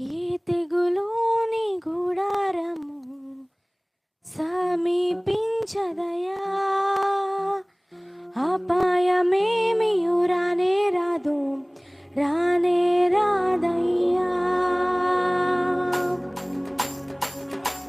ఈ తెగులోని గుడారము సమీపించదయా. అపాయమేమి రానే రాదు రానే రాదయ్యా.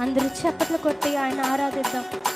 అందరూ చప్పట్లు కొట్టి ఆయన ఆరాధిద్దాం.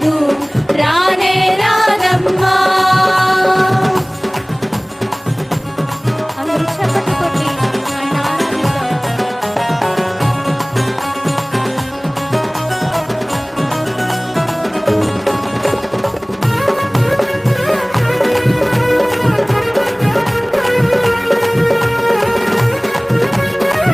সাধু